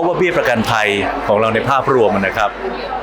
บว่าเบี้ยประกันภัยของเราในภาพรวมนะครับ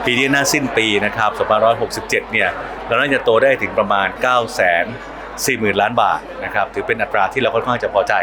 ปีนี้หน้าสิ้นปีนะครับ2567 เนี่ยเราน่าจะโตได้ถึงประมาณ9 4 0 0 0 0 ล้านบาทนะครับถือเป็นอัตราที่เราค่อนข้างจะพอใจ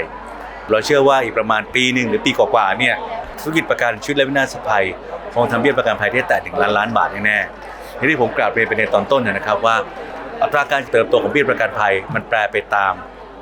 เราเชื่อว่าอีกประมาณปีหนึ่งหรือปีกว่าๆเนี่ยธุรกิจประกันชีวิตและวินาศภัยคงทำเบี้ยประกันภัยได้แต่ถึงล้านล้านบาทแน่ๆที่ผมกล่าวเรียนไปในตอนต้นนะครับว่า อัตราการเติบโตของเบี้ยประกันภัยมันแปรไปตาม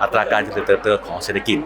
อัตราการเจริญเติบโตของเศรษฐกิจ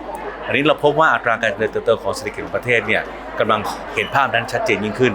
อันนี้เราพบว่าอัตราการเจริญเติบโตของเศรษฐกิจของประเทศเนี่ยกำลังเห็นภาพนั้นชัดเจนยิ่งขึ้น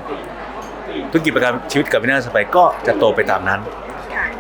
ธุรกิจประกันชีวิตกับวินาศภัยก็จะโตไปตามนั้น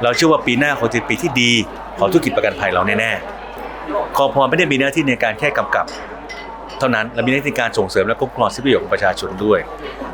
เราเชื่อว่าปีหน้าคงจะเป็นปีที่ดีของธุรกิจประกันภัยเราแน่ๆคอพอไม่ได้มีหน้าที่ในการแค่กำกับเท่านั้นเรามีหน้าที่การส่งเสริมและคุ้มครองสิทธิประโยชน์ของประชาชนด้วย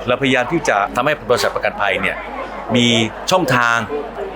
เราพยายามที่จะทำให้บริษัทประกันภัยเนี่ยมีช่องทาง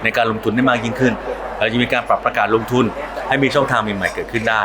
ในการลงทุนได้มากยิ่งขึ้น เราจะมีการปรับประกาศลงทุน ให้มีช่องทางใหม่ๆเกิดขึ้นได้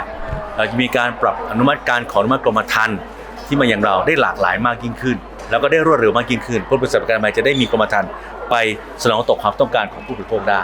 เราจะมีการปรับอนุมัติการขออนุมัติกรมธรรม์ที่มาอย่างเราได้หลากหลายมากยิ่งขึ้น แล้วก็ได้รวดเร็วมากยิ่งขึ้นผู้บริษัทประกันภัยจะได้มีกรมธรรม์ไปสนองต่อความต้องการของผู้บริโภคได้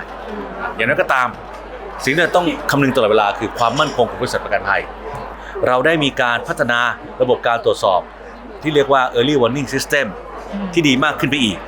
อย่างนั้นก็ตามสิ่งที่เราต้องคำนึงตลอดเวลาคือความมั่นคงของบริษัทประกันภัย เราได้มีการพัฒนาระบบการตรวจสอบ ที่เรียกว่า early warning system ที่ดีมากขึ้นไปอีก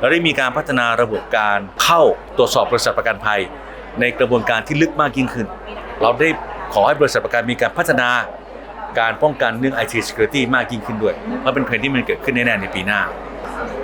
เราได้มีการพัฒนาระบบการเข้าตรวจสอบบริษัทประกันภัย ในกระบวนการที่ลึกมากยิ่งขึ้น เราได้ขอให้บริษัทประกันมีการพัฒนาการป้องกันเรื่อง IT security มากยิ่งขึ้นด้วยเพราเป็นเทรนด์ที่มันเกิดขึ้นแน่ๆในปีหน้า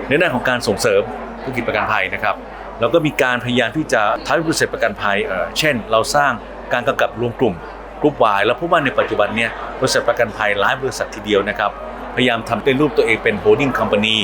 ในด้านของการส่งเสริมธุรกิจประกันภัยนะครับเราก็มีการพยายามที่จะทำให้บริษัทประกันภัยเช่น เราสร้างการกำกับรวมกลุ่มกลุ่มวายแล้วพบว่าในปัจจุบันเนี่ยบริษัทประกันภัยหลายบริษัททีเดียวนะครับพยายามทำเป็นรูปตัวเองเป็น holding company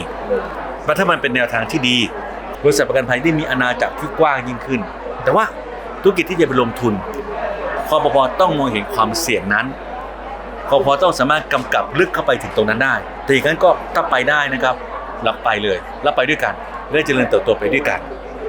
เพราะถ้ามันเป็นแนวทางที่ดี บริษัทประกันภัยได้มีอาณาจักรที่กว้างยิ่งขึ้น แต่ว่า ธุรกิจที่จะไปลงทุนคอปพต้องมองเห็นความเสี่ยงนั้นคอพต้องสามารถกำกับลึกเข้าไปถึงตรงนั้นได้แต่อย่างนั้นก็ถ้าไปได้นะครับรับไปเลยรับไปด้วยกันได้เจริญเติบโตไปด้วยกัน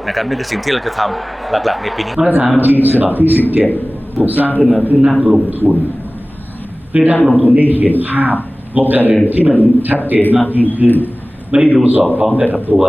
นะครับนี่คือสิ่งที่เราจะทำหลักๆในปีนี้มาตรฐานบัญชีฉบับที่ 17 ถูกสร้างขึ้นมาเพื่อนักลงทุน เพื่อนักลงทุนได้เห็นภาพงบการเงินที่มันชัดเจนมากยิ่งขึ้น ไม่ได้ดูสอดคล้องกันกับตัว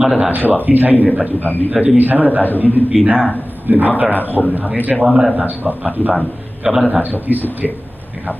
มาตรฐานฉบับที่ใช้อยู่ในปัจจุบันนี้เราจะมีใช้มาตรฐานฉบับที่เป็นปีหน้าหนึ่งมกราคมนะครับไม่ใช่ว่ามาตรฐานฉบับปัจจุบันกับมาตรฐานฉบับที่17นะครับ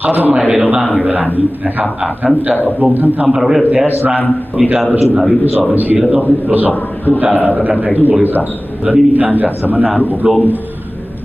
เขาทำอะไรไปแล้วบ้างในเวลานี้นะครับอ่าทั้งจัดอบรมทั้งทำประเวทเทสรันมีการประชุมหารือทดสอบบัญชี แล้วก็ตรวจสอบผู้การประกันภัยทุกบริษัท แล้วได้มีการจัดสัมมนาลูกอบรม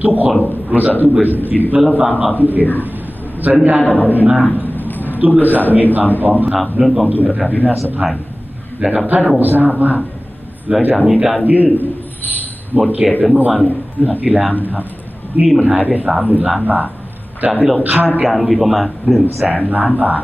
ทุกคนบริษัททุกบริษัทกินเพื่อรับฟังความคิดเห็นสัญญาณออกมาดีมาก ทุกบริษัทมีความพร้อมครับเรื่องกองทุนประกันวินาศภัย นะครับ ท่านคงทราบว่า หลังจากมีการยื่นหมดเขตเป็นเมื่อวันเมื่ออาทิตย์ที่แล้วนะครับนี่มันหายไปสามหมื่นล้านบาท จากที่เราคาดการณ์มีประมาณหนึ่งแสนล้านบาท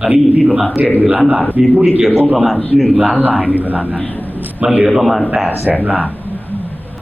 อันนี้อยู่ที่ประมาณเจ็ดหมื่นล้านบาท มีผู้ที่เกี่ยวข้องประมาณหนึ่งล้านรายในเวลานั้น มันเหลือประมาณแปดแสนราย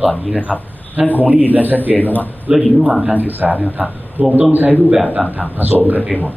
ตอนนี้นะครับ ท่านคงได้ยินและชัดเจนแล้วว่าเราอยู่ระหว่างการศึกษาเนี่ยครับคงต้องใช้รูปแบบต่างๆ ผสมกันไปหมด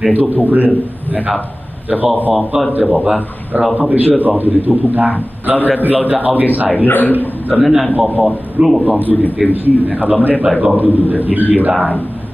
ในทุกๆเรื่องนะครับ จะคอฟองก็จะบอกว่าเราเข้าไปช่วยกองทุนในทุกๆด้าน เราจะเราจะเอาใจใส่เรื่องนี้สำนักงานคอฟอร่วมกับกองทุนอย่างเต็มที่นะครับเราไม่ได้ปล่อยกองทุนอยู่แต่เพียงเดียวดาย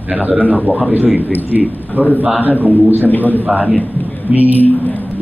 นะครับสำนักงานคอเข้าไปช่วยอย่างเต็มที่รถไฟฟ้าท่านคงรู้ใช่ไหมรถไฟฟ้าเนี่ยมี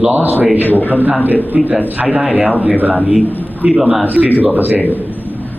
loss ratio ค่อนข้างจะที่จะใช้ได้แล้วในเวลานี้ที่ประมาณ 40กว่าเปอร์เซ็นต์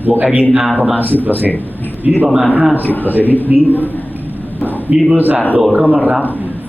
บวก IBNR ประมาณ 10%นี่ประมาณ 50%นิดนี้ มีบริษัทโดดเข้ามารับ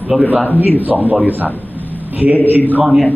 รถไฟฟ้าที่22 บริษัท เคสชิ้นก้อนเนี้ย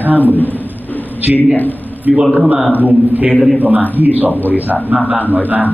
150,000ชิ้นเนี่ยมีคนเข้ามารุมเคสแล้วเนี่ยประมาณ22บริษัทมากบ้างน้อยบ้าง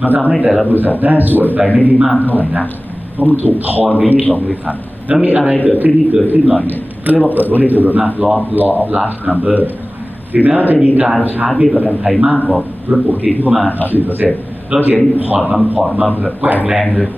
มันทำให้แต่ละบริษัทได้ส่วนไปไม่ได้มากเท่าไหร่นะเพราะมันถูกทอนไป22บริษัท แล้วมีอะไรเกิดขึ้นที่เกิดขึ้นหน่อยเนี่ยก็เรียกว่าเปิดตัวเลขจำนวนมาก law law of large number ถึงแม้ว่าจะมีการชาร์จเบี้ยประกันภัยมากกว่ารถปกติที่ประมาณ30%เราเห็นพอร์ตบางพอร์ตบางแบบแกว่งแรงเลย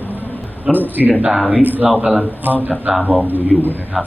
แล้วสิ่งต่างๆนี้เรากำลังเฝ้าจับตามองดูอยู่นะครับ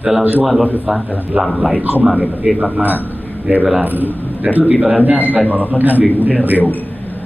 แต่เราเชื่อว่ารถไฟฟ้ากำลังหลั่งไหลเข้ามาในประเทศมากๆ ในเวลานี้ แต่ธุรกิจประกันด้านสกายของเราค่อนข้างเร็วได้เร็ว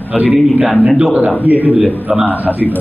เราจะได้มีการนั้นยกระดับเบี้ยขึ้นเลยประมาณ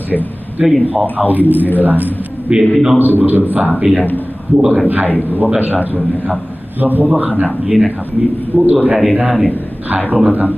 30%ก็ยังพอเอาอยู่ในเวลานี้เรียนพี่น้องสื่อมวลชนฝากไปยังผู้ประกันภัยหรือว่าประชาชนนะครับเราพบว่าขณะนี้นะครับมีผู้ตัวแทนในหน้าเนี่ยขายกรมธรรม์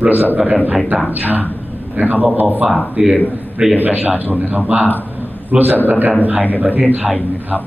บริษัทประกันภัยต่างชาติ นะครับว่าพอฝากเตือนไปยังประชาชนนะครับว่าบริษัทประกันภัยในประเทศไทยนะครับ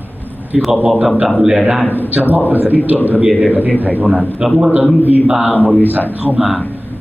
ที่คอพอกำกับดูแลได้ เฉพาะบริษัทที่จดทะเบียนในประเทศไทยเท่านั้นเราพูดว่าตอนนี้มีบางบริษัทเข้ามา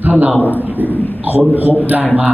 ถ้าเราค้นพบได้ว่า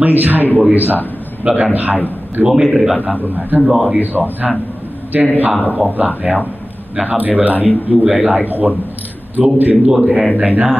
ไม่ใช่บริษัทประกันภัยหรือว่าไม่ปฏิบัติตามกฎหมายท่านรองอดีศรท่าน แจ้งความกับกองปราบแล้วนะครับ ในเวลานี้อยู่หลาย ๆ คนรวมถึงตัวแทนในหน้า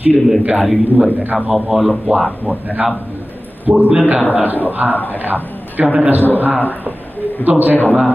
ที่ดำเนินการเรื่องนี้ด้วยนะครับพอพอเรากวาดหมดนะครับพูดถึงเรื่องการประกันสุขภาพนะครับ การประกันสุขภาพต้องใช้คำว่า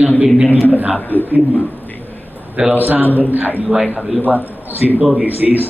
ยังเป็นยังมีปัญหาเกิดขึ้นอยู่ แต่เราสร้างเงื่อนไขว้ไว้ครับเรียกว่า simple disease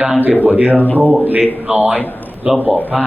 การเจ็บป่วยด้วยโรคเล็กน้อย เราบอกว่า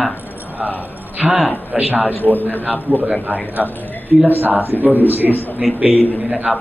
ถ้าประชาชนนะครับผู้ประกันภัยนะครับ ที่รักษา simple disease ในปีนึงนะครับ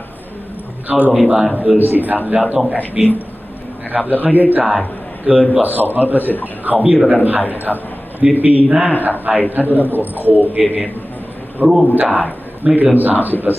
เข้าโรงพยาบาลเกินสี่ครั้งแล้วต้องแอดมิด นะครับแล้วก็ได้จ่ายเกินกว่า 200%ของพี่ประกันภัยนะครับ ในปีหน้าถัดไปท่านจะต้องโอนโคเ a เมนร่วมจ่ายไม่เกิน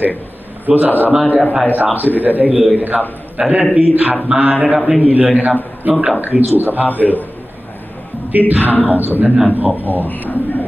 30%บริษัทสามารถจะแอพพลาย30%ได้เลยนะครับ แต่ถ้าปีถัดมานะครับไม่มีเลยนะครับ ต้องกลับคืนสู่สภาพเดิมทิศทางของสำนักงานพอพอ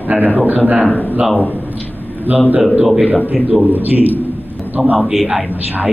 ในอนาคตข้างหน้าเราเราเติบโตไปกับเทคโนโลยี ต้องเอา AI มาใช้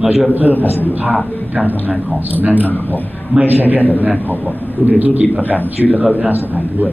มาช่วยเพิ่มประสิทธิภาพ การทำงานของสำนักงานพอพอไม่ใช่แค่สำนักงานพอพอรวมถึงธุรกิจประกันชีวิตแล้วก็วินาศภัยด้วย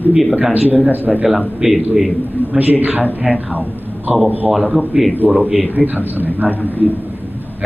ธุรกิจประกันชีวิตและวินาศภัยกำลังเปลี่ยนตัวเอง ไม่ใช่ค้าแค่เขาคอปพอแล้วก็เปลี่ยนตัวเราเองให้ทันสมัยมากยิ่งขึ้น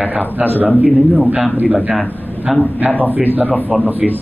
นะครับการสำหรับกินในเรื่องของการปฏิบัติงานทั้ง back office แล้วก็ front office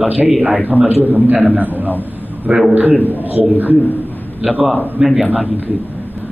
เราใช้ AI เข้ามาช่วยทำให้การดำเนินของเรา เร็วขึ้นคมขึ้น แล้วก็แม่นยำมากยิ่งขึ้น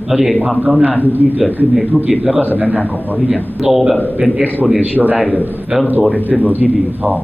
เราจะเห็นความก้าวหน้าที่ที่เกิดขึ้นในธุรกิจแล้วก็สำนักงานของเราที่อย่างโตแบบเป็น exponential ได้เลย แล้วต้องโตในเส้นโลยีดิจิทัล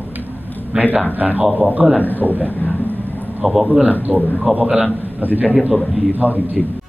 ไม่ต่างกันคอพอก็กำลังโตแบบนั้นคอพอก็กำลังโตแบบนั้นคอพอกำลังตัดสินใจที่จะโตแบบดิจิทัลจริงๆ